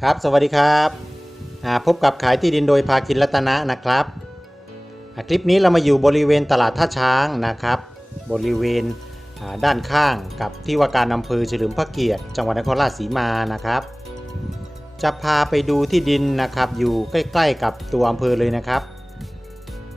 ครับ สวัสดีครับพบกับขายที่ดินโดยภาคินรัตนะนะครับ คลิปนี้เรามาอยู่บริเวณตลาดท่าช้างนะครับ บริเวณด้านข้างกับที่ว่าการอำเภอเฉลิมพระเกียรติ จังหวัดนครราชสีมานะครับ จะพาไปดูที่ดินนะครับอยู่ใกล้ ๆ กับตัวอำเภอเลยนะครับ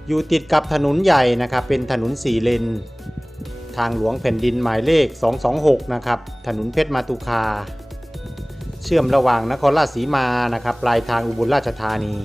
อยู่ติดกับถนนใหญ่นะครับเป็นถนนสี่เลน ทางหลวงแผ่นดินหมายเลข 226 นะครับถนนเพชรมาตุคา เชื่อมระหว่างนครราชสีมานะครับปลายทางอุบลราชธานี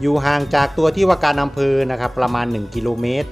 อยู่ห่างจากตัวที่ว่าการอำเภอนะครับประมาณ 1 กิโลเมตร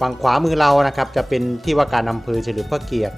ฝั่งขวามือเรานะครับจะเป็นที่ว่าการอำเภอเฉลิมพระเกียรติ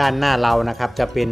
ด้านหน้าเรานะครับจะเป็น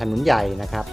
ถนนใหญ่นะครับ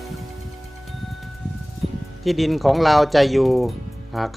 ที่ดินของเราจะอยู่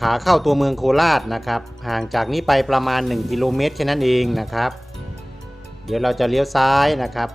ขาเข้าตัวเมืองโคราชนะครับ ห่างจากนี้ไปประมาณ 1 กิโลเมตรแค่นั้นเองนะครับ เดี๋ยวเราจะเลี้ยวซ้ายนะครับ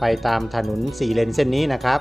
ไปตามถนนสี่เลนเส้นนี้นะครับ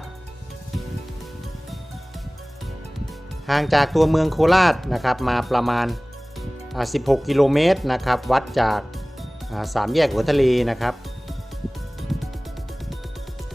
ห่างจากตัวเมืองโคราชนะครับมาประมาณ 16 กิโลเมตรนะครับ วัดจากาสามแยกหัวทะเลนะครับ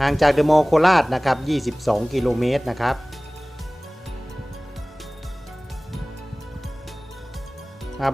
ห่างจากเดอะมอลโคราชนะครับ 22 กิโลเมตรนะครับ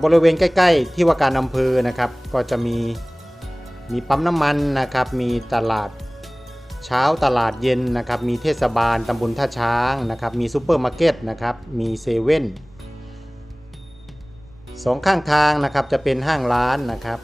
บริเวณใกล้ๆที่ว่าการอำเภอนะครับ ก็จะมีมีปั๊มน้ำมันนะครับ มีตลาด เช้าตลาดเย็นนะครับ มีเทศบาลตำบลท่าช้างนะครับ มีซูเปอร์มาร์เก็ตนะครับ มีเซเว่นสองข้างทางนะครับจะเป็นห้างร้านนะครับ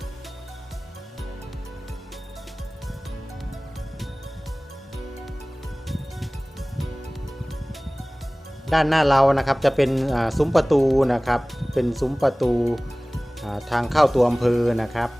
ด้านหน้าเรานะครับจะเป็นซุ้มประตูนะครับ เป็นซุ้มประตูทางเข้าตัวอำเภอนะครับ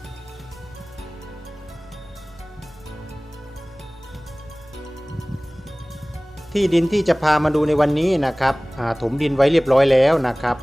ที่ดินที่จะพามาดูในวันนี้นะครับถมดินไว้เรียบร้อยแล้วนะครับ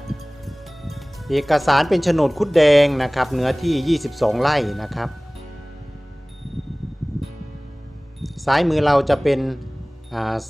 เอกสารเป็นโฉนดคุดแดงนะครับเนื้อที่ 22 ไร่นะครับ ซ้ายมือเราจะเป็น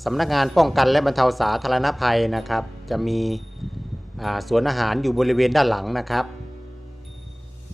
สำนักงานป้องกันและบรรเทาสาธารณภัยนะครับ จะมีสวนอาหารอยู่บริเวณด้านหลังนะครับ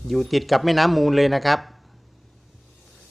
อยู่ติดกับแม่น้ำมูลเลยนะครับ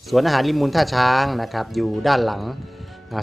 สวนอาหารริมมูลท่าช้างนะครับ อยู่ด้านหลัง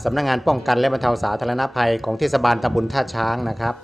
สำนักงานป้องกันและบรรเทาสาธารณภัยของเทศบาลตำบลท่าช้างนะครับ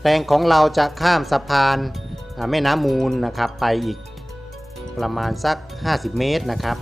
แปลงของเราจะข้ามสะพานแม่น้ำมูลนะครับ ไปอีกประมาณสัก 50 เมตรนะครับ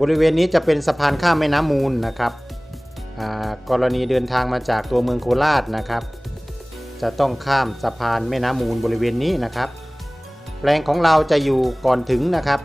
บริเวณนี้จะเป็นสะพานข้ามแม่น้ำมูลนะครับกรณีเดินทางมาจากตัวเมืองโคราชนะครับ จะต้องข้ามสะพานแม่น้ำมูลบริเวณนี้นะครับ แปลงของเราจะอยู่ก่อนถึงนะครับ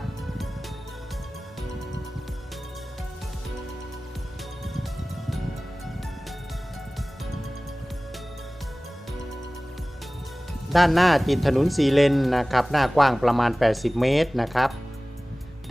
ด้านหน้าติดถนนสีเลนนะครับ หน้ากว้างประมาณ 80 เมตรนะครับ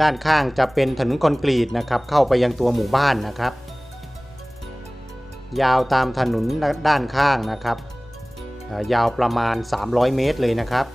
ด้านข้างจะเป็นถนนคอนกรีตนะครับ เข้าไปยังตัวหมู่บ้านนะครับ ยาวตามถนนด้านข้างนะครับ ยาวประมาณ 300 เมตรเลยนะครับ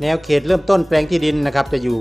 แนวเขตเริ่มต้นแปลงที่ดินนะครับ จะอยู่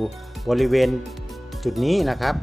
บริเวณจุดนี้นะครับ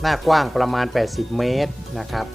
หน้ากว้างประมาณ 80 เมตรนะครับ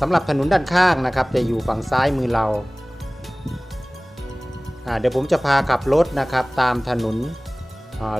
สำหรับถนนด้านข้างนะครับ จะอยู่ฝั่งซ้ายมือเรา เดี๋ยวผมจะพาขับรถนะครับ ตามถนน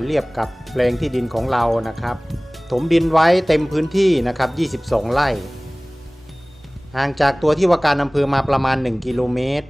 เรียบกับแปลงที่ดินของเรานะครับ ถมดินไว้เต็มพื้นที่นะครับ 22 ไร่ ห่างจากตัวที่ว่าการอำเภอมาประมาณ 1 กิโลเมตร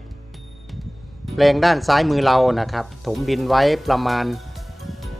แปลงด้านซ้ายมือเรานะครับ ถมดินไว้ประมาณ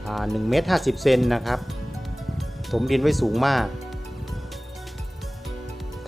อ่า1เมตร50เซนนะครับ ถมดินไว้สูงมาก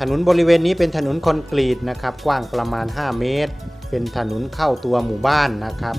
ถนนบริเวณนี้เป็นถนนคอนกรีตนะครับ กว้างประมาณ 5 เมตร เป็นถนนเข้าตัวหมู่บ้านนะครับ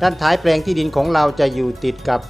ด้านท้ายแปลงที่ดินของเราจะอยู่ติดกับ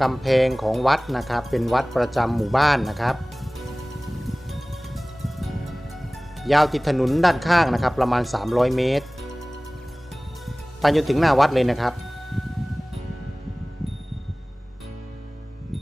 กำแพงของวัดนะครับ เป็นวัดประจำหมู่บ้านนะครับ ยาวติดถนนด้านข้างนะครับ ประมาณ 300 เมตรไปจนถึงหน้าวัดเลยนะครับ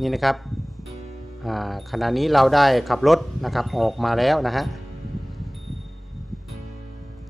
นี่นะครับอ่าขณะนี้เราได้ขับรถนะครับออกมาแล้วนะฮะ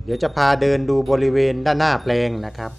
เดี๋ยวจะพาเดินดูบริเวณด้านหน้าแปลงนะครับ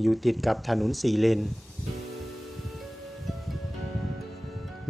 อยู่ติดกับถนนสี่เลน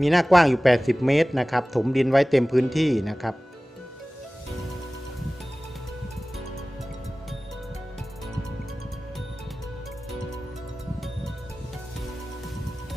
มีหน้ากว้างอยู่ 80 เมตรนะครับ ถมดินไว้เต็มพื้นที่นะครับ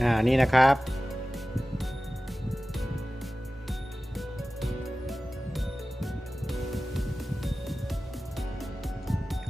อ่านี่นะครับ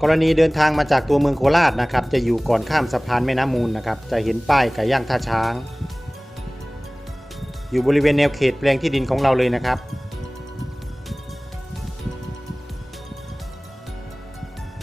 กรณีเดินทางมาจากตัวเมืองโคราชนะครับ จะอยู่ก่อนข้ามสะพานแม่น้ำมูลนะครับ จะเห็นป้ายไก่ย่างท่าช้าง อยู่บริเวณแนวเขตแปลงที่ดินของเราเลยนะครับ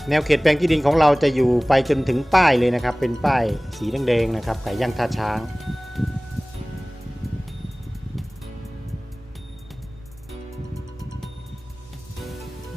แนวเขตแปลงที่ดินของเราจะอยู่ไปจนถึงป้ายเลยนะครับ เป็นป้ายสีแดงๆนะครับไก่ย่างท่าช้าง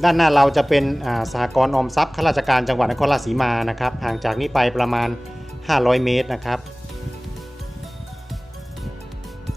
ด้านหน้าเราจะเป็นสหกรณ์อมทรัพย์ข้าราชการจังหวัดนครราชสีมานะครับห่างจากนี้ไปประมาณ 500 เมตรนะครับ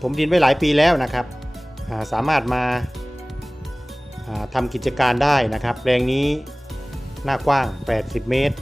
ผมดินไว้หลายปีแล้วนะครับาสามารถมาาทำกิจการได้นะครับแปลงนี้ หน้ากว้าง 80 เมตร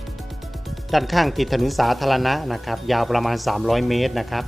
ด้านข้างติดถนนสาธารณะนะครับ ยาวประมาณ 300 เมตรนะครับ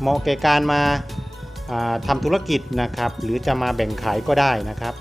เหมาะแก่การมาาทำธุรกิจนะครับ หรือจะมาแบ่งขายก็ได้นะครับ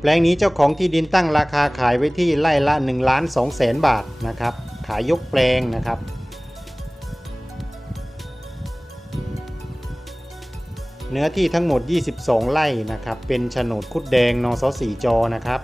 แปลงนี้เจ้าของที่ดินตั้งราคาขายไว้ที่ไร่ละ1ล้าน2แสนบาทนะครับ ขายยกแปลงนะครับ เนื้อที่ทั้งหมด 22 ไร่นะครับ เป็นโฉนดคุดแดงนสสี่จอนะครับ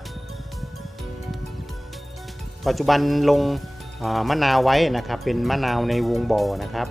ปัจจุบันลงมะนาวไว้นะครับ เป็นมะนาวในวงบ่อนะครับ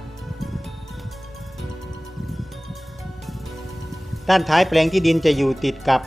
ด้านท้ายแปลงที่ดินจะอยู่ติดกับ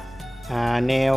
แนว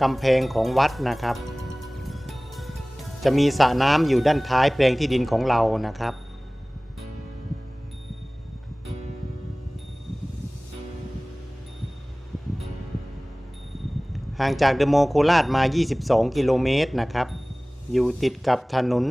กำแพงของวัดนะครับ จะมีสระน้ำอยู่ด้านท้ายแปลงที่ดินของเรานะครับ ห่างจากเดอะมอลล์โคราชมา 22 กิโลเมตรนะครับ อยู่ติดกับถนน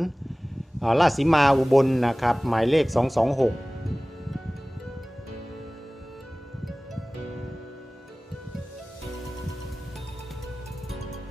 อ่าลาดสีมาอุบลนะครับ หมายเลข 226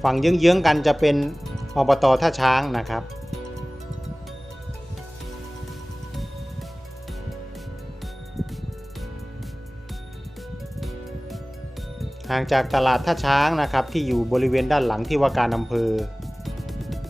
ฝั่งเยื้องๆกันจะเป็น อบตท่าช้างนะครับ ห่างจากตลาดท่าช้างนะครับที่อยู่บริเวณด้านหลังที่ว่าการอำเภอ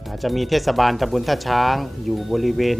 อาจจะมีเทศบาลตำบลท่าช้างอยู่บริเวณ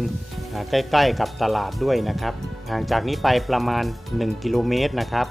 ใกล้ ๆ กับตลาดด้วยนะครับ ห่างจากนี้ไปประมาณ 1 กิโลเมตรนะครับ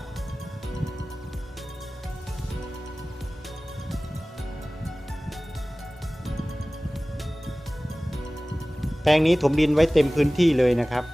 ลงนี้ถมดินไว้เต็มพื้นที่เลยนะครับ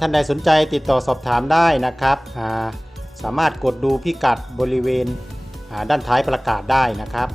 ท่านใดสนใจติดต่อสอบถามได้นะครับาสามารถกดดูพิกัดบริเวณด้านท้ายประกาศได้นะครับ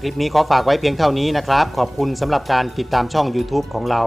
คลิปนี้ขอฝากไว้เพียงเท่านี้นะครับ ขอบคุณสำหรับการติดตามช่อง YouTube ของเรา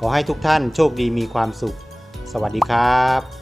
ขอให้ทุกท่านโชคดีมีความสุข สวัสดีครับ